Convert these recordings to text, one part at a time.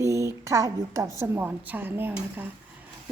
ดีค่ะอยู่กับสมอนชาแนลนะคะ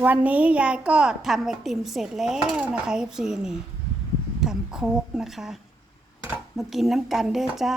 วันนี้ยายก็ทำไอติมเสร็จแล้วนะคะเอฟซีนี่ทำโคกนะคะมากินน้ำกันเด้อจ้า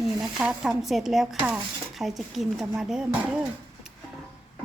นี่นะคะทำเสร็จแล้วค่ะ ใครจะกินก็มาเด้อมาเด้อ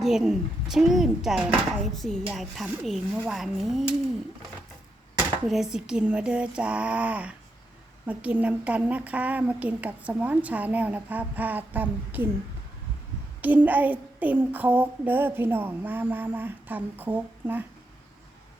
เย็นชื่นใจนะคะเอฟซียายทำเองเมื่อวานนี้ผู้ใดสิกินมาเด้อจ้ามากินน้ำกันนะคะ มากินกับสมอนชาแนลนะคะพาทำกิน กินไอติมโคกเด้อพี่น้องมามามาทำโคกนะ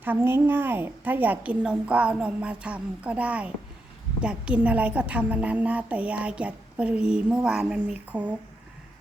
ทำง่ายๆ ถ้าอยากกินนมก็เอานมมาทำก็ได้ อยากกินอะไรก็ทำอันนั้นนะแต่ยายอยากปรีเมื่อวานมันมีโคก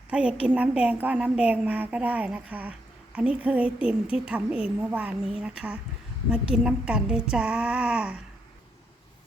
ถ้าอยากกินน้ำแดงก็น้ำแดงมาก็ได้นะคะ อันนี้คือไอติมที่ทำเองเมื่อวานนี้นะคะ มากินน้ำกันด้วยจ้า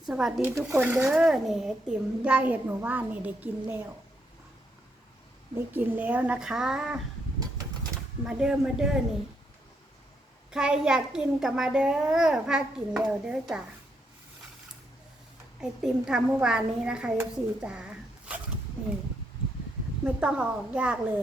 สวัสดีทุกคนเด้อนี่ไอติมย่าเห็ดหนูว่านนี่ได้กินแล้ว ได้กินแล้วนะคะ มาเด้อมาเด้อนี่ ใครอยากกินกับมาเด้อพากินแล้วเด้อจ้ะไอติมทำเมื่อวานนี้นะคะเอฟซีจ๋านี่ ไม่ต้องอออกยากเลย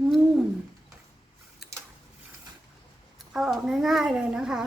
อืมเอาออกง่ายๆเลยนะคะ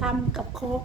ทำกับโคก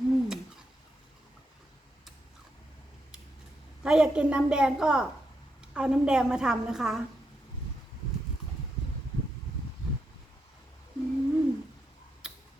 อืม ถ้าอยากกินน้ำแดงก็เอาน้ำแดงมาทำนะคะ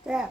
แซ่บ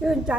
ชื่นใจ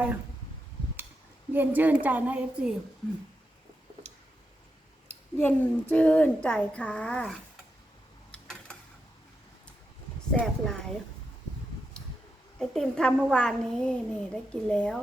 เย็นชื่นใจนะเอฟซีเย็นชื่นใจค่ะแซ่บหลาย ไอติมทำเมื่อวานนี้ นี่ได้กินแล้ว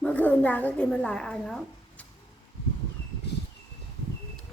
เมื่อคืนยาก็กินไปหลายอันแล้ว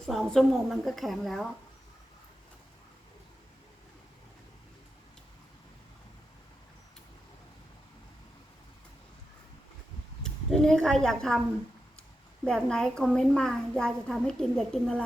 สองชั่วโมงมันก็แข็งแล้ว ทีนี้ใครอยากทำแบบไหน คอมเมนต์มา ยายจะทำให้กินอยากกินอะไร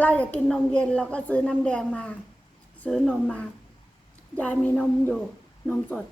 เราอยากกินนมเย็นเราก็ซื้อน้ำแดงมา ซื้อนมมายายมีนมอยู่นมสด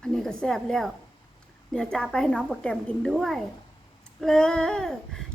อันนี้ก็แซ่บแล้ว เดี๋ยวจะไปให้น้องโปรแกรมกินด้วยเออ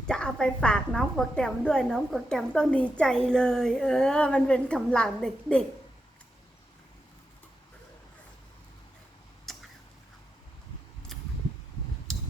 จะเอาไปฝากน้องโปรแกรมด้วยน้องโปรแกรมต้องดีใจเลย เออ มันเป็นคำหลังเด็กๆ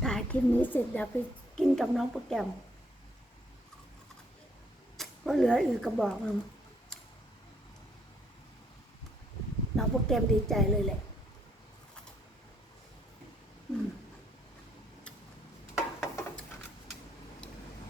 ถ่าย คลิปนี้เสร็จเดี๋ยวไปกินกับน้องโปรแกรมก็เหลืออีกกระบอกนึงน้องโปรแกรมดีใจเลยแหละ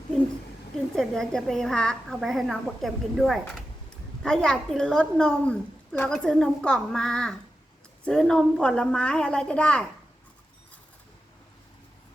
กินกินเสร็จเดี๋ยวจะไปพาเอาไปให้น้องโปรแกรมกินด้วย ถ้าอยากกินรสนม เราก็ซื้อนมกล่องมา ซื้อนมผลไม้อะไรก็ได้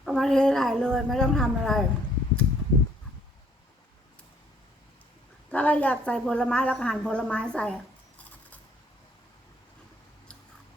เอามาเทใส่เลยไม่ต้องทำอะไร ถ้าเราอยากใส่ผลไม้เราก็หั่นผลไม้ใส่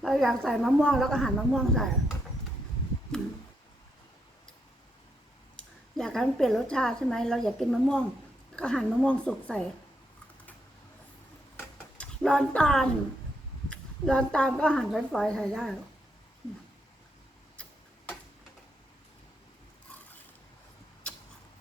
เราอยากใส่มะม่วงเราก็หั่นมะม่วงใส่อืมอยากให้มันเปลี่ยนรสชาติใช่ไหมเราอยากกินมะม่วง ก็หั่นมะม่วงสุกใส่ ร้อนตาลร้อนตาลก็หั่นฝอยๆใส่ได้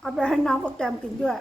เอาไปให้น้องโปรแกรมกินด้วย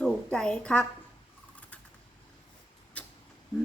ถูกใจคักอ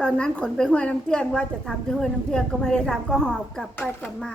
ตอนนั้นขนไปห้วยน้ำเที่ยงว่าจะทำที่ห้วยน้ำเที่ยงก็ไม่ได้ทำก็หอบกลับไปกลับมา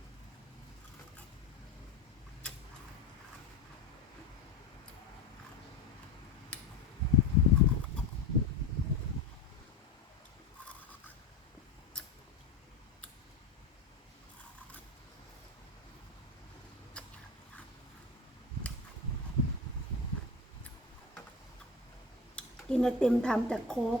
กินไอติมทำจากโคก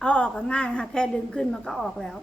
เอาออกก็ง่ายค่ะ แค่ดึงขึ้นมันก็ออกแล้ว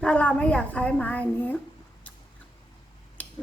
ถ้าเราไม่อยากใช้ไม้นี้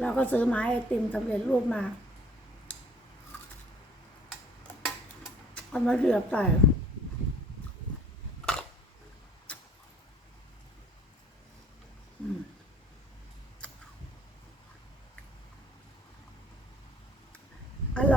เราก็ซื้อไม้ไอติมสำเร็จรูปมา เอามาเดือบใส่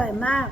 ร่อยมาก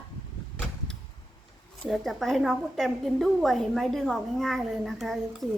เดี๋ยวจะไปให้น้องกุ๊กแตมกินด้วยเห็นไหมดึงออกง่ายๆเลยนะคะทุกที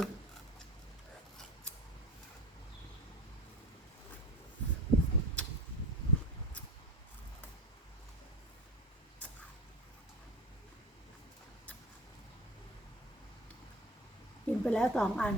กินไปแล้วสองอัน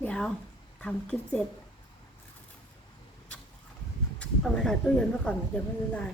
เดี๋ยว ทำคลิปเสร็จเอาไปใส่ตู้เย็นไว้ก่อนเดี๋ยวไม่ละลาย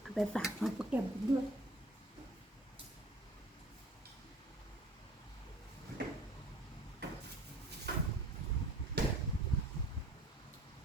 เอาไปฝากน้องโปรแกรมผมด้วย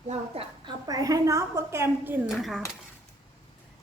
เราจะเอาไปให้น้องโปรแกรมกินนะคะ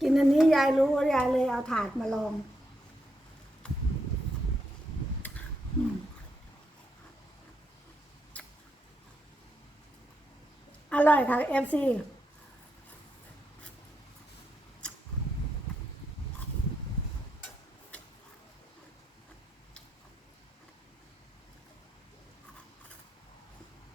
กินอันนี้ยายรู้ว่ายายเลยเอาถาดมาลองอืม อร่อยค่ะเอฟซี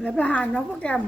แล้วไปหาน้องโปรแกรม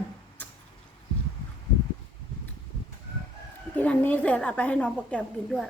กินอันนี้เสร็จเอาไปให้น้องโปรแกรมกินด้วย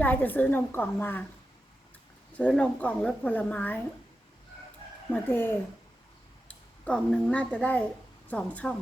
ยายจะซื้อนมกล่องมา ซื้อนมกล่องรสผลไม้ มาเท กล่องหนึ่งน่าจะได้สองช่อง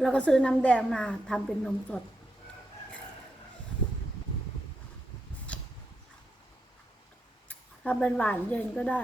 แล้วก็ซื้อน้ำแดงมาทำเป็นนมสด ถ้าเป็นหวานเย็นก็ได้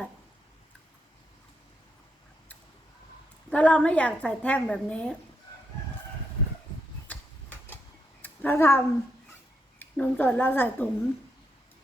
ถ้าเราไม่อยากใส่แท่งแบบนี้ ถ้าทำนมสดเราใส่ถุง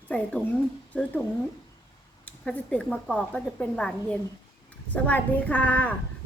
ใส่ถุงซื้อถุงพลาสติกมากรอกก็จะเป็นหวานเย็น สวัสดีค่ะ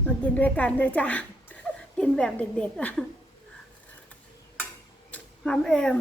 มากินด้วยกันด้วยจ้า กินแบบเด็กๆทำเอง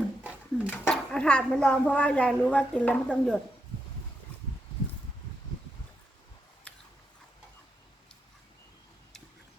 อาถาดมาลองเพราะว่ายายรู้ว่ากินแล้วไม่ต้องหยด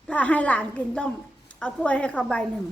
ถ้าให้หลานกินต้องเอาถ้วยให้เขาใบหนึ่ง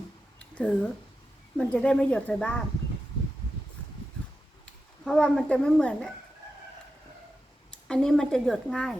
ถือ มันจะได้ไม่หยดใส่บ้าน เพราะว่ามันจะไม่เหมือนเนี่ยอันนี้มันจะหยดง่าย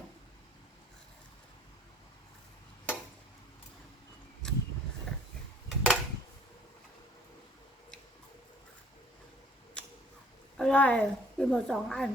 อร่อยกินหมดสองอัน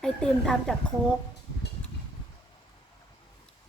ไอติมทำจากโคก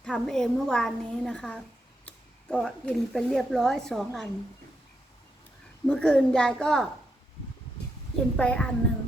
ทำเองเมื่อวานนี้นะคะ ก็กินไปเรียบร้อยสองอัน เมื่อคืนยายก็กินไปอันหนึ่ง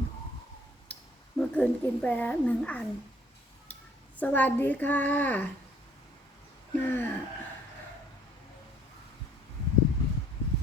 เมื่อคืนกินไปหนึ่งอัน สวัสดีค่ะน้า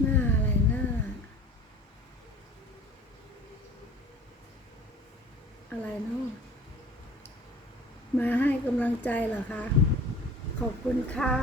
หน้าอะไรหน้า อะไรเนาะมาให้กำลังใจเหรอคะ ขอบคุณค่ะ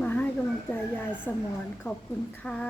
มาให้กำลังใจยายสมอนขอบคุณค่ะ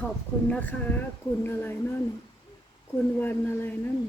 ขอบคุณนะคะ คุณอะไรนั่น คุณวันอะไรนั่น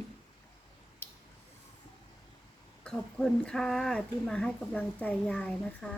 ขอบคุณค่ะที่มาให้กำลังใจยายนะคะ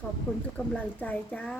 ขอบคุณทุกกำลังใจจ้า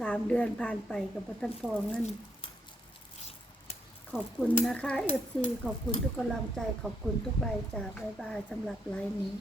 สามเดือนผ่านไปกับพท่านพอเงิน ขอบคุณนะคะเอฟซีขอบคุณทุกกำลังใจ ขอบคุณทุกไลน์จากบายบายสำหรับไลน์นี้